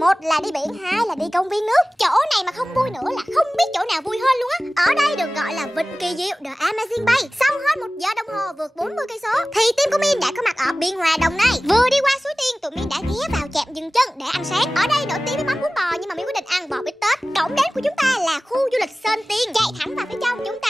một là đi biển, hai là đi công viên nước. Chỗ này mà không vui nữa là không biết chỗ nào vui hơn luôn á. Ở đây được gọi là vịnh kỳ diệu, the amazing bay. Sau hơn một giờ đồng hồ vượt 40 cây số. Thì team của min đã có mặt ở biên hòa đồng nai. Vừa đi qua suối tiên, tụi min đã ghé vào chạm dừng chân để ăn sáng. Ở đây nổi tiếng với món bún bò nhưng mà min quyết định ăn bò bít tết. Cổng đến của chúng ta là khu du lịch sơn tiên. Chạy thẳng vào phía trong, chúng ta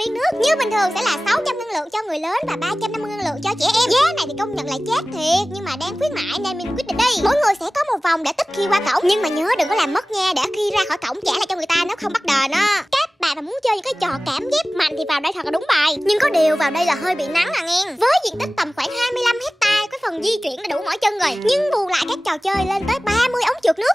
viên nước. Như bình thường sẽ là 600 năng lượng cho người lớn và 350 năng lượng cho trẻ em. Giá này thì công nhận là chát thiệt, nhưng mà đang khuyến mãi nên mình quyết định đi. Mỗi người sẽ có một vòng để tích khi qua cổng. Nhưng mà nhớ đừng có làm mất nha, để khi ra khỏi cổng trả lại cho người ta nó không bắt đền á. Các bạn mà muốn chơi những cái trò cảm giác mạnh thì vào đây thật là đúng bài. Nhưng có điều vào đây là hơi bị nắng à nghe. Với diện tích tầm khoảng 25 hecta phần di chuyển là đủ mỏi chân rồi, nhưng bù lại các trò chơi lên tới 30 ống trượt nước.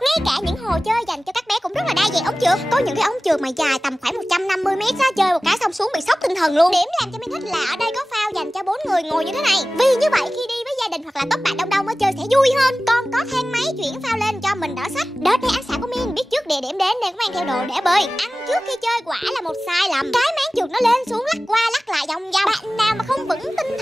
Ngay cả những hồ chơi dành cho các bé cũng rất là đa dạng ống trượt. Có những cái ống trượt mà dài tầm khoảng 150 mét á, chơi một cái xong xuống bị sốc tinh thần luôn. Điểm làm cho mình thích là ở đây có phao dành cho bốn người ngồi như thế này. Vì như vậy khi đi với gia đình hoặc là các bạn đông đông á, chơi sẽ vui hơn. Còn có thang máy chuyển phao lên cho mình đỡ sách đợt này anh xã của miên, biết điểm đến nên có mang theo đồ để bơi. Ăn trước khi chơi quả là một sai lầm. Cái máng trượt nó lên xuống lắc qua lắc lại vòng vòng. Bạn nào mà không vững tinh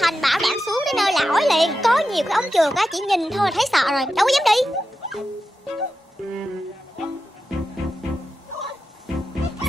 thần bảo đảm xuống đến nơi là ối liền. Có nhiều cái ống trượt á, chỉ nhìn thôi thấy sợ rồi. Đâu có dám đi.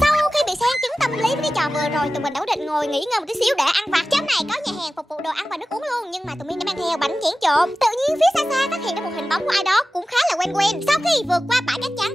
Sau khi bị tâm lý với cái trò vừa rồi, tụi mình đã quyết định ngồi nghỉ ngơi một tí xíu để ăn vặt. Chấm này có nhà hàng phục vụ đồ ăn và nước uống luôn, nhưng mà tụi mình đã mang theo bánh chén trộn. Tự nhiên phía xa xa phát hiện ra một hình bóng của ai đó cũng khá là quen quen. Sau khi vượt qua bãi cát trắng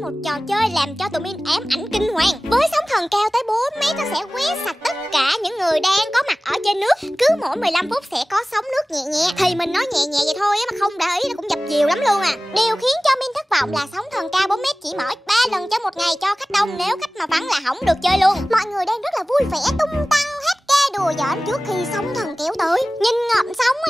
một trò chơi làm cho tụi mình ám ảnh kinh hoàng. Với sóng thần cao tới 4 mét nó sẽ quét sạch tất cả những người đang có mặt ở trên nước. Cứ mỗi 15 phút sẽ có sóng nước nhẹ nhẹ. Thì mình nói nhẹ nhẹ vậy thôi mà không để ý là cũng dập dìu lắm luôn à. Điều khiến cho min thất vọng là sóng thần cao 4 mét chỉ mở 3 lần cho một ngày cho khách đông nếu khách mà vắng là không được chơi luôn. Mọi người đang rất là vui vẻ, tung tăng, hết ca đùa giỡn trước khi sóng thần kéo tới. Nhìn ngợm sóng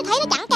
thấy nó chẳng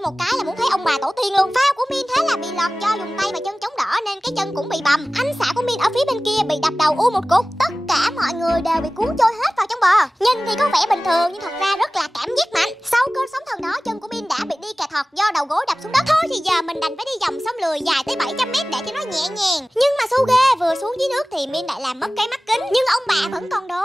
vô một cái là muốn thấy ông bà tổ tiên luôn. Phao của min thế là bị lọt do dùng tay và chân chống đỡ nên cái chân cũng bị bầm. Anh xã của min ở phía bên kia bị đập đầu u một cục. Tất cả mọi người đều bị cuốn trôi hết bờ. Nhìn thì có vẻ bình thường, nhưng thật ra rất là cảm giác mạnh. Sau cơn sóng thần đó, chân của min đã bị đi cà thọt do đầu gối đập xuống đất. Thôi thì giờ mình đành phải đi dòng sông lười dài tới 700 mét để cho nó nhẹ nhàng. Nhưng mà suge ghê vừa xuống dưới nước thì min lại làm mất cái mắt kính. Nhưng ông bà vẫn còn đồ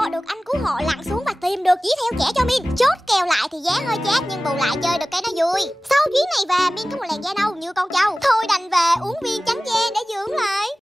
được anh cứu hộ lặn xuống và tìm được dí theo trẻ cho min. Chốt kèo lại thì giá hơi chát, nhưng bù lại chơi được cái nó vui. Sau chuyến này về, min có một làn da nâu như con trâu.